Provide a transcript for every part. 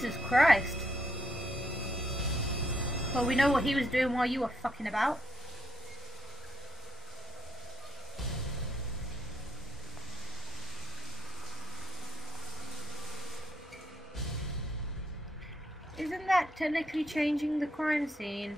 Jesus Christ. Well, we know what he was doing while you were fucking about. Isn't that technically changing the crime scene?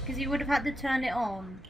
Because you would have had to turn it on.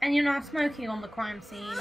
And you're not smoking on the crime scene.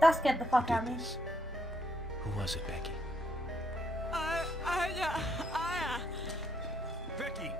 That scared the fuck out of me. this? Who was it, Becky? I, I, uh, I, Becky!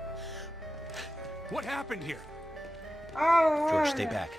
What happened here? Oh, George, stay back.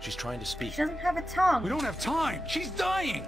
She's trying to speak. She doesn't have a tongue. We don't have time! She's dying!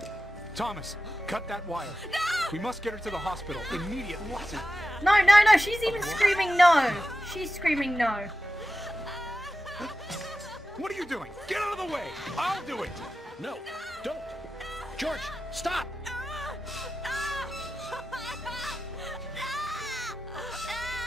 Thomas, cut that wire. No! We must get her to the hospital immediately. Listen. No, no, no. She's even screaming no. She's screaming no. What are you doing? Get out of the way! I'll do it! No, don't. George, stop.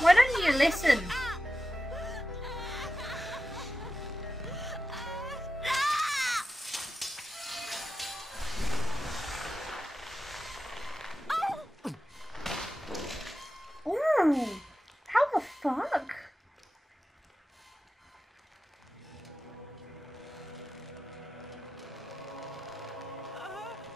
Why don't you listen?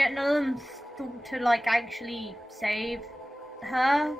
Yet none of them thought to like actually save her.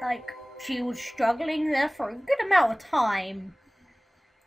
Like she was struggling there for a good amount of time.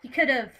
You could have.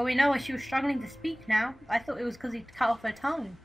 Well, we know why she was struggling to speak now. I thought it was because he cut off her tongue.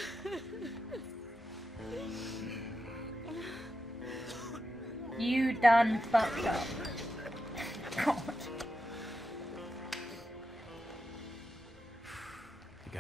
You done fucked up.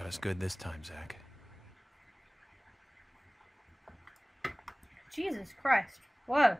Us good this time, Zach. Jesus Christ. Whoa.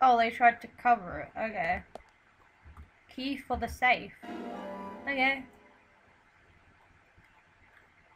Oh, they tried to cover it. Okay. Key for the safe. Okay.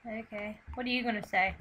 Okay. What are you gonna say?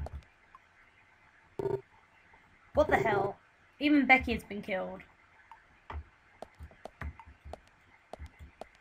What the hell? Even Becky has been killed.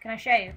Can I shave?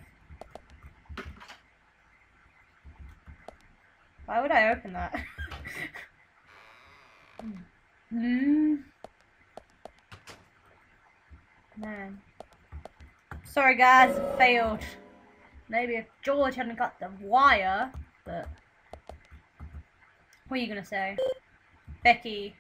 Why would I open that? Hmm. Man. Sorry guys, it failed. Maybe if George hadn't cut the wire, but... What are you gonna say? Becky.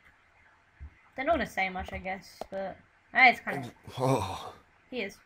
They're not gonna say much, I guess, but... That is kind of... Oh. He is.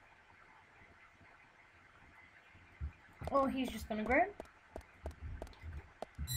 Oh, he's just gonna grin.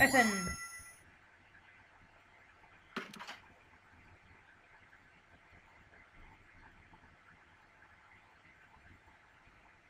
Open.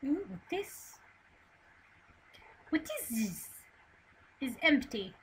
Ooh, this. What is this? Is empty.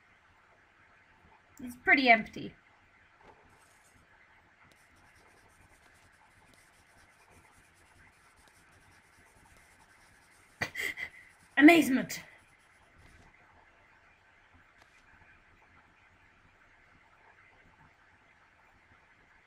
It's pretty empty. Amazement.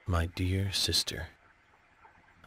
My dear sister,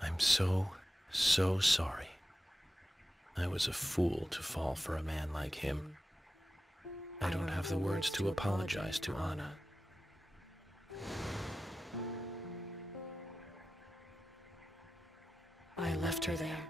I'm so, so sorry. I was a fool to fall for a man like him. I don't have the words to apologize to Anna. I left her there.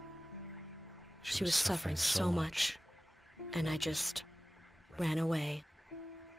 She was suffering so much, and I just ran away.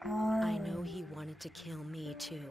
I know he wanted to kill me too.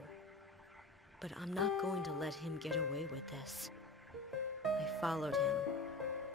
But I'm not going to let him get away with this. I followed him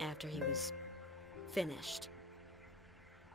after he was finished.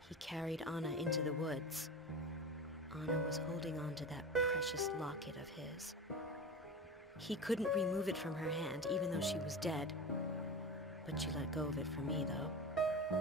He carried Anna into the woods. Anna was holding on to that precious locket of his. He couldn't remove it from her hand, even though she was dead. But she let go of it for me, though.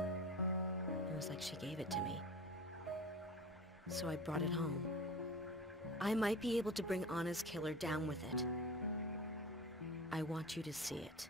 It was like she gave it to me. So I brought it home. I might be able to bring Anna's killer down with it. I want you to see it.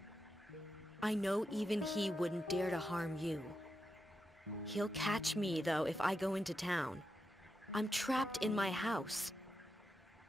I know even he wouldn't dare to harm you. He'll catch me, though, if I go into town. I'm trapped in my house.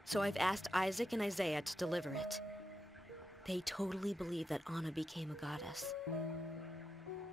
So I've asked Isaac and Isaiah to deliver it. They totally believe that Anna became a goddess.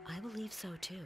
I believe so, too.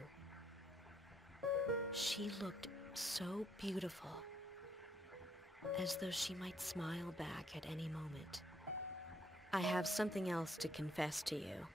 She looked so beautiful. As though she might smile back at any moment. I have something else to confess to you.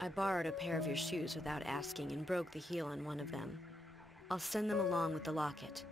I borrowed a pair of your shoes without asking and broke the heel on one of them. I'll send them along with the locket.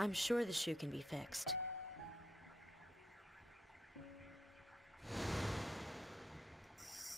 I'm sure the shoe can be fixed.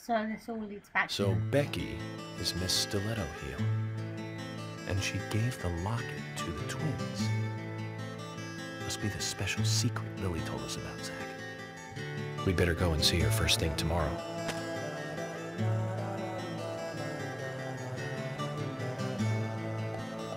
So this all leads back So Becky is Miss Stiletto Heel. And she gave the locket to the twins. Must be the special secret Lily told us about, Zach. We'd better go and see her first thing tomorrow.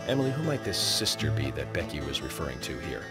Emily, who might this sister be that Becky was referring to here?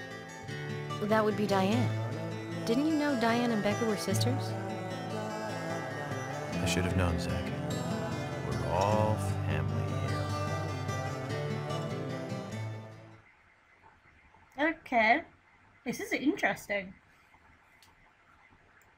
That would be Diane. Didn't you know Diane and Becca were sisters? I should have known, Zach. We're all family here. Okay. This is interesting.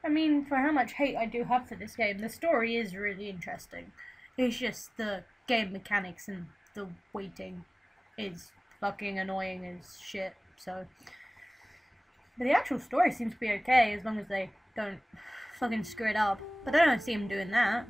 I mean, for how much hate I do have for this game, the story is really interesting. It's just the game mechanics and the waiting is fucking annoying as shit, so. But the actual story seems to be okay as long as they don't fucking screw it up. But I don't see them doing that.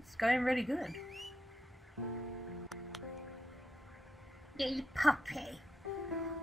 It's going really good. Yay, puppy.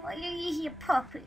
Oh, you here, puppy.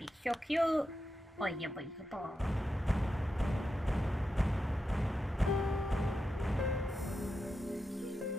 Puppy, so cute. Oh, yeah, boy, boy.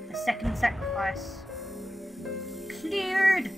The second sacrifice. Cleared!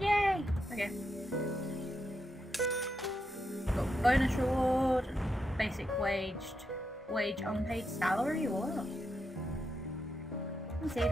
Yay! Okay. Got bonus reward, basic waged, wage unpaid salary, what? Let's see.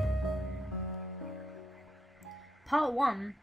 Part 1.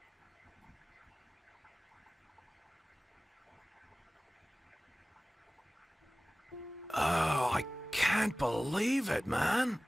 Oh, I can't believe it, man.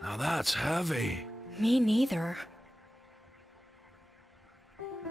Now that's heavy. Me neither.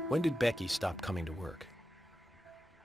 When did Becky stop coming to work?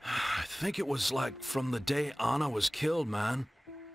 I think it was like from the day Anna was killed, man.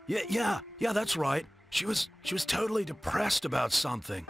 Yeah, yeah, yeah, that's right. She was, she was totally depressed about something.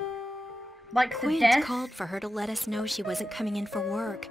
Like the Quint death? called for her to let us know she wasn't coming in for work.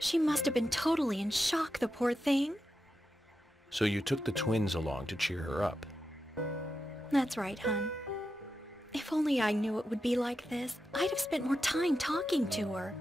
She must have been totally in shock, the poor thing. So you took the twins along to cheer her up. That's right, hun. If only I knew it would be like this, I'd have spent more time talking to her.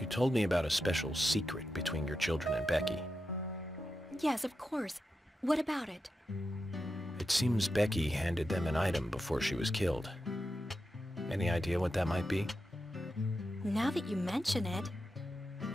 You told me about a special secret between your children and Becky. Yes, of course. What about it? It seems Becky handed them an item before she was killed. Any idea what that might be? Now that you mention it,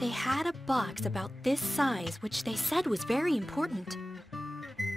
they had a box about this size which they said was very important.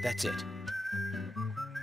That's it.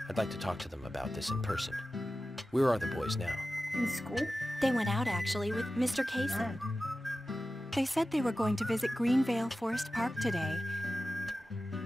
I'd like to talk to them about this in person. Where are the boys now? In school? They went out actually with Mr. Kaysen. They said they were going to visit Greenvale Forest Park today.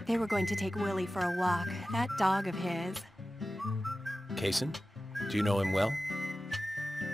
They were going to take Willie for a walk, that dog of his. Kaysen? Do you know him well?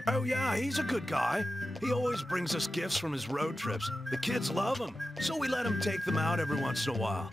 Oh yeah, he's a good guy. He always brings us gifts from his road trips. The kids love him, so we let him take them out every once in a while.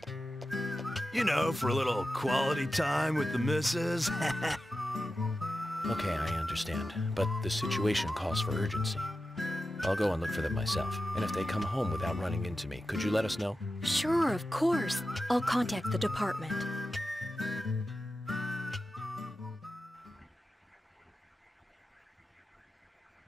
You know, for a little quality time with the missus. Okay, I understand, but the situation calls for urgency. I'll go and look for them myself. And if they come home without running into me, could you let us know? Sure, of course. I'll contact the department.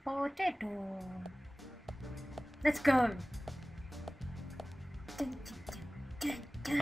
Potato. Let's go.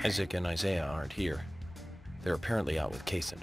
Isaac and Isaiah aren't here. They're apparently out with Kaysen.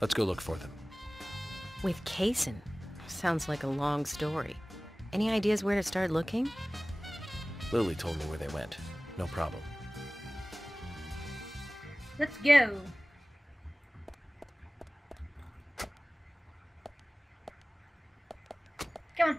Let's go look for them. With Kaysen? Sounds like a long story. Any ideas where to start looking? Lily told me where they went. No problem. Let's go. Come on.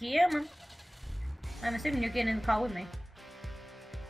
Come on. I'm assuming you're getting in the car with me.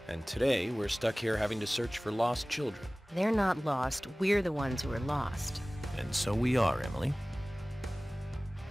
And today, we're stuck here having to search for lost children. They're not lost. We're the ones who are lost. And so we are, Emily.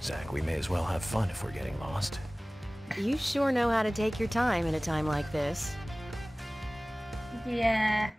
Zach, we may as well have fun if we're getting lost. You sure know how to take your time in a time like this. Yeah.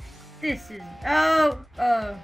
This is... Oh! Oh.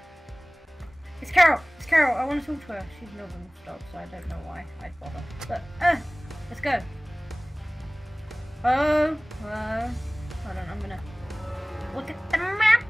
It's Carol! It's Carol! I want to talk to her. She's not going to stop, so I don't know why I'd bother. But, uh, let's go. Oh, uh, hold on, I'm gonna look at the map.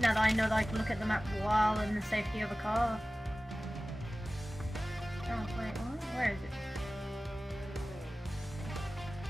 Now that I know that I can look at the map while in the safety of a car. Oh, wait, what? Where is it?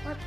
What?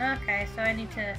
Okay, so I need to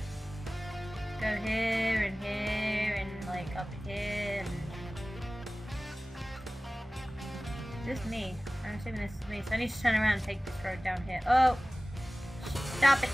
go here and here and like up here and... Is this me? I'm assuming this is me, so I need to turn around and take this road down here. Oh! Stop it!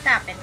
Stop it!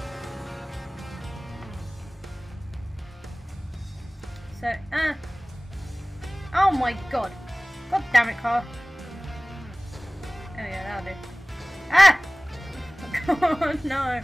So, uh... Oh my god! God damn it, car! Oh yeah, that'll do. Ah! God, no!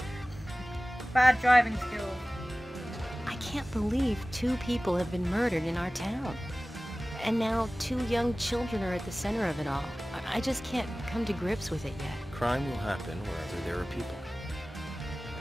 Bad driving skills. I can't believe two people have been murdered in our town. And now two young children are at the center of it all. I, I just can't come to grips with it yet. Crime will happen wherever there are people.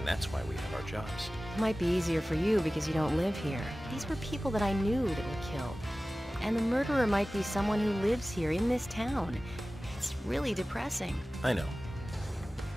And that's why we have our jobs. It might be easier for you because you don't live here. These were people that I knew that were killed. And the murderer might be someone who lives here in this town. It's really depressing. I know.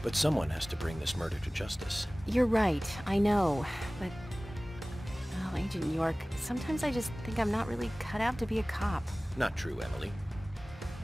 But someone has to bring this murder to justice. You're right, I know. But, oh, Agent York, sometimes I just think I'm not really cut out to be a cop. Not true, Emily.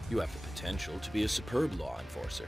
You have the potential to be a superb law enforcer.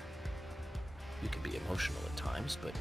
You can be emotional at times, but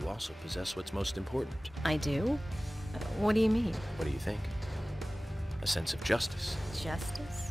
you also possess what's most important. I do? Uh, What do you mean? What do you think? A sense of justice. Justice?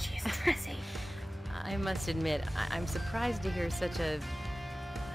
She's crazy. I must admit, I- I'm surprised to hear such a...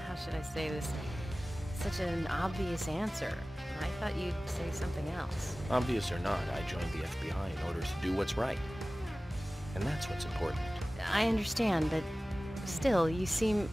How should I say this? Such an obvious answer. I thought you'd say something else. Obvious or not, I joined the FBI in order to do what's right. And that's what's important. I understand, but still, you seem...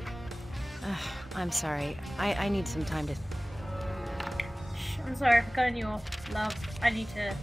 Ugh, I'm sorry. I, I need some time to... Shh, I'm sorry I've cutting you off, love. I need to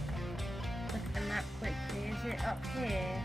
look at the map quickly. Is it up here?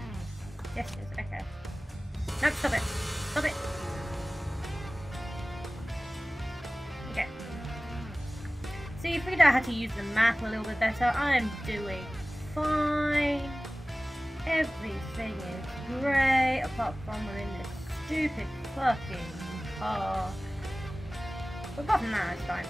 Yes, it is. Okay. Nope, stop it. Stop it. Okay. So you figured out how to use the map a little bit better. I'm doing fine. Everything is great, apart from we're in this stupid fucking car. Apart from that, it's fine.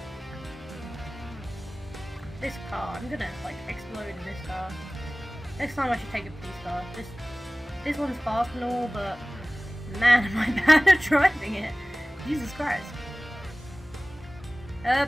This car, I'm gonna like explode in this car. Next time I should take a police car. This this one's fast and all, but man am I bad at driving it. Jesus Christ. Uh,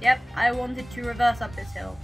yep, I wanted to reverse up this hill.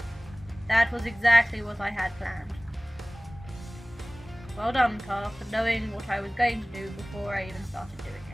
That was exactly what I had planned. Well done, car, for knowing what I was going to do before I even started doing it.